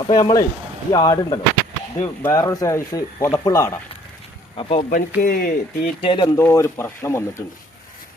അപ്പൊ നമ്മളെ ഈ ആടുണ്ടല്ലോ ഇത് വേറൊരു സൈസ് പുതപ്പുള്ള ആടാ. അപ്പോൾ ഇവനിക്ക് തീറ്റയിൽ എന്തോ ഒരു പ്രശ്നം വന്നിട്ടുണ്ട്.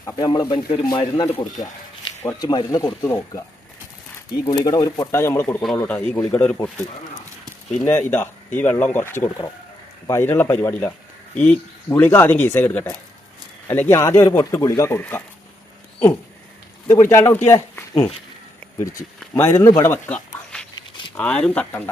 അപ്പോൾ നമ്മൾ ഇവനിക്ക് ഒരു മരുന്നാണ്ട് കൊടുക്കുക. കുറച്ച് മരുന്ന് കൊടുത്ത് നോക്കുക. ഈ ഗുളികയുടെ ഒരു പൊട്ടാ നമ്മൾ കൊടുക്കണുള്ളൂ കേട്ടോ ഈ ഗുളികയുടെ ഒരു പൊട്ട്. പിന്നെ ഇതാ ഈ വെള്ളം കുറച്ച് കൊടുക്കണം. അപ്പോൾ അതിനുള്ള പരിപാടിയില്ല ഈ ഗുളിക ആദ്യം കീസേ എടുക്കട്ടെ. അല്ലെങ്കിൽ ആദ്യം ഒരു പൊട്ട് ഗുളിക കൊടുക്കാം. ഇത് പിടിച്ചാണ്ട കുട്ടിയെ. പിടിച്ച്. മരുന്ന് ഇവിടെ വെക്കുക ആരും തട്ടണ്ട.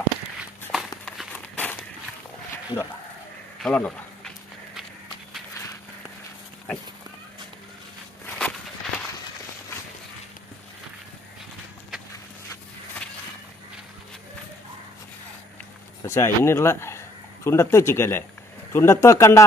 പക്ഷെ അതിനുള്ള ചുണ്ടത്ത് വെച്ചിക്കല്ലേ? ചുണ്ടത്ത് വെക്കണ്ട.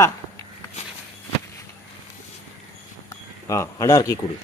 ആ അവിടെ ഇറക്കിക്കൂടി.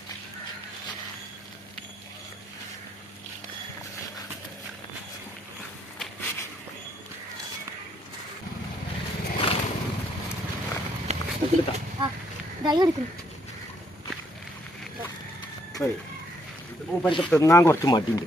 തിന്നാൻ കുറച്ച് മടിയുണ്ട്.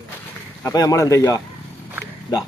അപ്പം നമ്മൾ എന്ത് ചെയ്യുക ഇതാ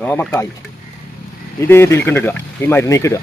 രോമക്കായി. ഇത് ദിൽക്കണ്ടിടുക ഇടുക. ഈ മരുന്നേക്ക് ഇടുക.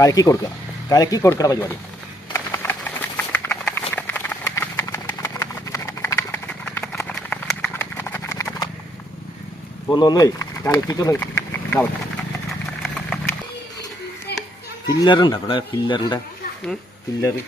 കലക്കി കൊടുക്കുക. കലക്കി കൊടുക്കണ പരിപാടി. ഒന്നൊന്നേ കലക്കിട്ടൊന്ന് ഇതാവട്ടെ ഫില്ലറുണ്ട് അവിടെ ഫില്ലറിന്റെ ഫില്ലറ്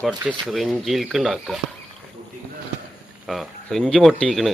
കുറച്ച് സിറിഞ്ചിൽക്ക് ഉണ്ടാക്കുക. ആ സിറിഞ്ച് പൊട്ടിയിക്കണ്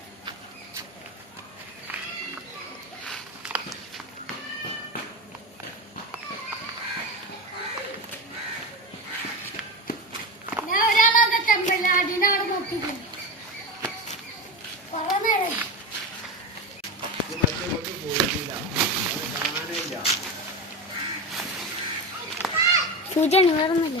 സൂചന വേറൊന്നുമില്ല.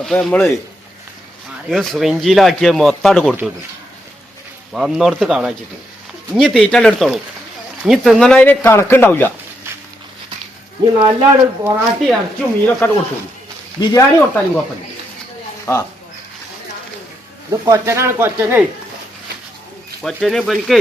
അപ്പൊ നമ്മൾ ഇത് സിറിഞ്ചിലാക്കിയ മൊത്തമായിട്ട് കൊടുത്തു വന്നോടത്ത് കാണാച്ചിട്ട്. ഇനി തീറ്റാണ്ട് എടുത്തോളൂ. ഇനി തിന്നണതിന് കണക്കുണ്ടാവില്ല. ഇനി നല്ല പൊറാട്ടി ഇറച്ചും മീനൊക്കെ കൊടുത്തോളൂ ബിരിയാണി കൊടുത്താലും കുഴപ്പമില്ല. ആ. ഇത് കൊച്ചനാണ് കൊച്ചനെ. കൊച്ചന് ഇവനിക്ക്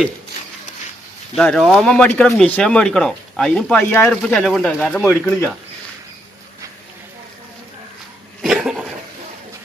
ഇതാ രോമം മേടിക്കണം മിഷൻ മേടിക്കണം. അതിനിപ്പോൾ അയ്യായിരം ഉറുപ്പ് ചെലവുണ്ട്. കാരണം മേടിക്കണില്ല.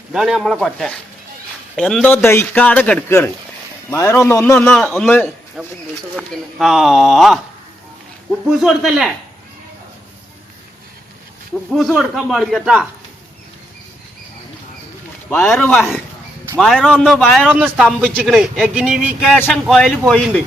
ഇതാണ് നമ്മളെ കൊറ്റ എന്തോ ദഹിക്കാതെ കിടക്കുകയാണ് വയറൊന്ന് ഒന്ന് ഒന്ന് ഒന്ന് ആ കുബൂസ് കൊടുത്തല്ലേ? കുബൂസ് കൊടുക്കാൻ പാടില്ല കേട്ടാ. വയറ് വയ- വയറൊന്ന് വയറൊന്ന് സ്തംഭിച്ചിക്കണ്. എഗ്നിഫിക്കേഷൻ കോയിൽ പോയിണ്ട്.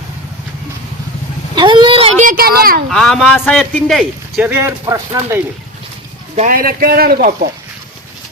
ആമാശയത്തിന്റെ ചെറിയൊരു പ്രശ്നം ഉണ്ടായിന്. ഗായനക്കാരാണ് കുഴപ്പം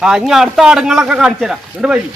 ആ ഇനി അടുത്ത ആടുങ്ങളൊക്കെ കാണിച്ചുതരാം. എന്നിട്ട് വരി.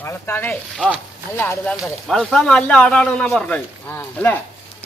വളർത്താനേ. ആ. നല്ല പറയാം വളർത്താൻ നല്ല ആടാണെന്നാ പറഞ്ഞത്. ആ. അല്ലേ?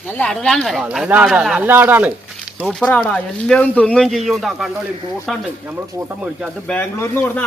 നല്ല ആടുലാന്ന് ആ, പറയാം നല്ല ആടാ നല്ല ആടാണ്. സൂപ്പർ ആടാ. എല്ലാം തിന്നും ചെയ്യും. കണ്ടോളി കണ്ടോളിയും കൂട്ടുണ്ട്. നമ്മൾ കൂട്ടം മേടിക്കും. അത് ബാംഗ്ലൂരിൽ നിന്ന് കൊടുന്ന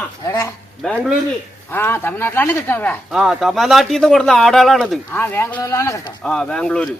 ബാംഗ്ലൂരിൽ ആ തമിഴ്നാട്ടിലാണ് കിട്ടും ഇവിടെ. ആ തമിഴ്നാട്ടിൽ നിന്ന് കൊടുന്ന ആടുകളാണിത്. ആ ബാംഗ്ലൂരിലാണ് കിട്ടും ആ ബാംഗ്ലൂര്.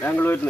ബാംഗ്ലൂരിൽ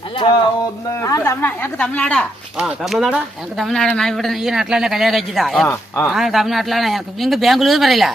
ഒന്ന് ആ തമിഴ്നാ എനിക്ക് തമിഴ്നാടാ. ആ തമിഴ്നാടാ? എനിക്ക് തമിഴ്നാട് ഞാൻ ഇവിടെ ഈ നാട്ടിലാണ് കല്യാണം കഴിച്ചതാ. ആ, ആ. ആ തമിഴ്നാട്ടിലാണ് എനിക്ക് ബാംഗ്ലൂർ പറയില്ല?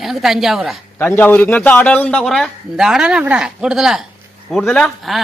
എനിക്ക് തഞ്ചാവൂറാ തഞ്ചാവൂർ ഇങ്ങനത്തെ ആടുകളുണ്ടോ കുറെ? എന്താടാണ് ഇവിടെ കൂടുതലാ? കൂടുതലാ? ആ.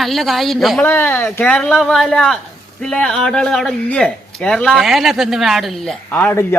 നല്ല കായുണ്ട്. നമ്മളെ കേരള പാലത്തിലെ ആടുകൾ അവിടെ ഇല്ലേ? കേരള കേരളത്തിൽ ആടില്ല. ആടില്ല.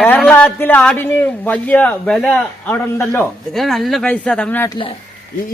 കേരളത്തിലെ ആടിന് വലിയ വില അവിടെ ഉണ്ടല്ലോ? ഇതൊക്കെ നല്ല പൈസ തമിഴ്നാട്ടിലെ.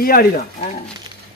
ഈ ആടിനാ?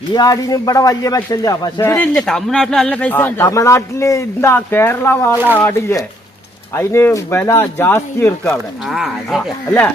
ഈ ആടിന് ഇവിടെ വലിയ മെച്ചല്ല പക്ഷെ ഇവിടെ ഇല്ല തമിഴ്നാട്ടിൽ നല്ല പൈസ ഉണ്ട് തമിഴ്നാട്ടില് എന്താ കേരള വാള ആടില്ലേ അതിന് വില ജാസ്തി ഇരിക്ക അവിടെ ആ ശരിയാ അല്ലേ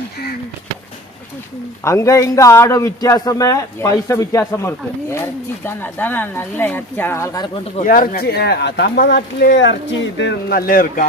அங்க இங்க ஆடு வித்தியாசமே பைசா வித்தியாசம் இருக்கு ഇറച്ചി ഇതാണ് അതാണ് നല്ല ഇറച്ചി ആൾക്കാരെ കൊണ്ട് ഇറച്ചി ഏ, തമിഴ്നാട്ടിലെ ഇറച്ചി ഇത് നല്ല ഇറക്കാ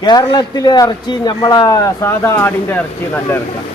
കേരളത്തിലെ ഇറച്ചി നമ്മളെ സാധാ ആടിന്റെ ഇറച്ചി നല്ല ഇറക്കാം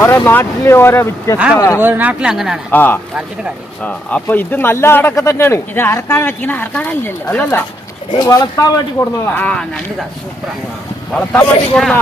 ഓരോ നാട്ടില് ഓരോ വ്യത്യസ്ത ഒരു നാട്ടിൽ അങ്ങനെയാണ് ആ ഇറച്ചിയുടെ കാര്യം ആ അപ്പൊ ഇത് നല്ല ആടൊക്കെ തന്നെയാണ് ഇത് അറക്കാൻ വെച്ചിങ്ങനെ അറക്കാനല്ലല്ലോ അല്ലല്ല ഇത് വളർത്താൻ വേണ്ടി കൊടുന്നതാ ആ നല്ലതാ സൂപ്പറാണ് വളർത്താൻ വേണ്ടി കൊടുന്ന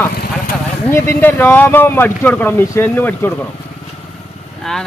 ഇനി ഇതിന്റെ രോമം അടിച്ചു കൊടുക്കണം മിഷീനിന് അടിച്ചു കൊടുക്കണം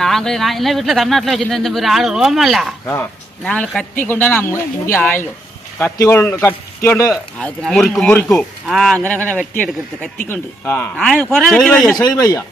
நாங்கள் நான் என்ன வீட்டில் தமிழ்நாட்டில் வச்சிருந்த ஒரு ஆள் ரோமல்ல ആ நாங்கள் கத்தி கொண்டு நான் மு- முடி ஆயிடும் കത്തി കൊണ്ട് കത്തി കൊണ്ട് அதுக்கு நல்ல- മുറിക്കും മുറിക്കും ஆ அங்கே அங்கே வெட்டி எடுக்கிறது கத்தி கொண்டு ആ நான் குறை സേവ് ചെയ്യ வைக்கிறேன்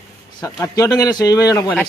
കത്തിയോട്ട് ഇങ്ങനെ സേവ് ചെയ്യണ പോലെ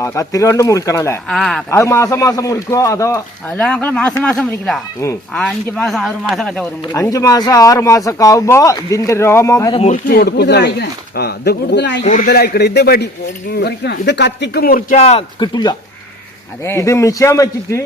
ആ കത്തിരി കൊണ്ട് മുറിക്കണം അല്ലേ? അത് മാസം മാസം മുറിക്കോ അതോ? അല്ല ഞങ്ങൾ മാസം മാസം മുറിക്കില്ല. അഞ്ചു മാസം ആറ് മാസം അഞ്ചു മാസം ആറ് മാസം ഒക്കെ ആവുമ്പോ ഇതിന്റെ രോമം മുറിച്ചു കൊടുക്കുന്നതാണ്. ഇത് കൂടുതലായിക്കണം. ഇത് പടി ഇത് കത്തിക്ക് മുറിച്ചാ കിട്ടില്ല ഇത് മിഷാൻ വെച്ചിട്ട്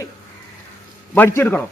വടിച്ചെടുക്കണം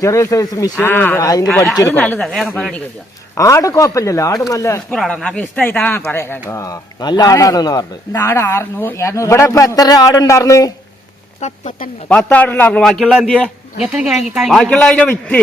ചെറിയ ആട് നല്ല നല്ല ആടാണെന്ന് പറഞ്ഞു ഇവിടെ എത്ര ആടുണ്ടായിരുന്നു പത്ത് ബാക്കിയുള്ള എന്തിയെ? ബാക്കിയുള്ള അതിന്റെ വിറ്റ്.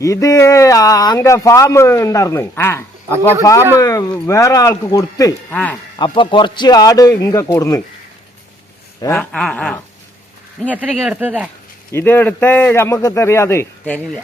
ഇത് അങ്ങ ഫാം ഉണ്ടായിരുന്നു അപ്പൊ ഫാം വേറെ ആൾക്ക് കൊടുത്ത് അപ്പൊ കുറച്ച് ആട് ഇങ്ങ കൊടുന്നു. നിങ്ങൾ എത്രയ്ക്ക് എടുത്തതാ? ഇത് എടുത്ത് നമുക്ക് തെറിയാതെ തരില്ല.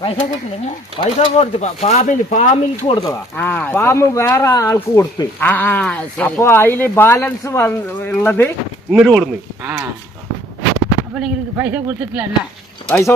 പൈസ കൊടുത്തു പൈസ കൊടുത്ത് കൊടുത്തതാ. ഫാമ് വേറെ ആൾക്ക് കൊടുത്തു. അപ്പൊ അതിൽ ബാലൻസ് ഉള്ളത് ഇങ്ങോട്ട് കൊടുന്ന്. പൈസ കൊടുത്തിട്ടില്ല പൈസ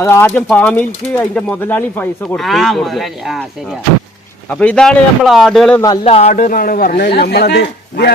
അത് ആദ്യം ഫാമിലിക്ക് അതിന്റെ മുതലാളി പൈസ കൊടുത്തു ശരിയാ. അപ്പൊ ഇതാണ് നമ്മളെ ആടുകൾ നല്ല ആട് എന്നാണ് പറഞ്ഞത്. നമ്മളത്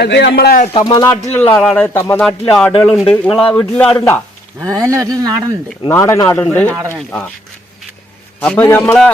ഇത് നമ്മളെ തമിഴ്നാട്ടിലുള്ള ആടാണ് തമിഴ്നാട്ടിലെ ആടുകളുണ്ട്. നിങ്ങളെ ആടുണ്ടാ? വീട്ടിൽ നാടനുണ്ട്. നാടൻ ആടുണ്ട്. ആ. അപ്പൊ നമ്മളെ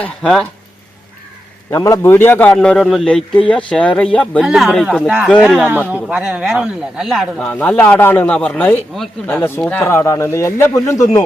നമ്മളെ വീഡിയോ കാണുന്നവരൊന്ന് ലൈക്ക് ചെയ്യുക ഷെയർ ചെയ്യുക ബെല്ലും ബ്രേക്ക് ഒന്ന് ഒന്നുമില്ല. നല്ല ആട് നല്ല ആടാണ് എന്നാ പറഞ്ഞത്. നല്ല സൂപ്പർ ആടാണ്. എല്ലാ പുല്ലും തിന്നു.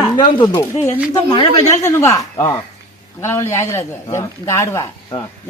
എല്ലാം തിന്നു. എന്ത് മഴ പെയ്താലും തിന്നുക. ആ. നിങ്ങളെ പോലെ ജാഗ്രത ഗാടുവ.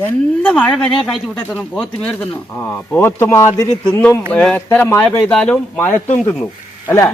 എന്ത് മഴ പെനെ കഴിച്ചു വിട്ടേ പോത്ത് മേറി തിന്നും. ആ പോത്ത് മാതിരി തിന്നും. എത്ര മഴ പെയ്താലും മഴത്തും തിന്നു. അല്ലേ?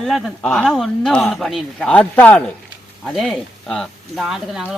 ഒന്നേ ഒന്ന് പണിയുണ്ട് അടുത്താണ് അതെ. നാട്ടിൽ ഞങ്ങൾ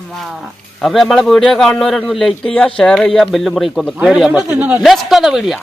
അപ്പൊ നമ്മളെ വീഡിയോ കാണുന്നവരൊന്നും ലൈക്ക് ചെയ്യുക ഷെയർ ചെയ്യുക ബെല്ലും മുറിക്കൊന്ന് കേറിയാ മതി. വീഡിയോ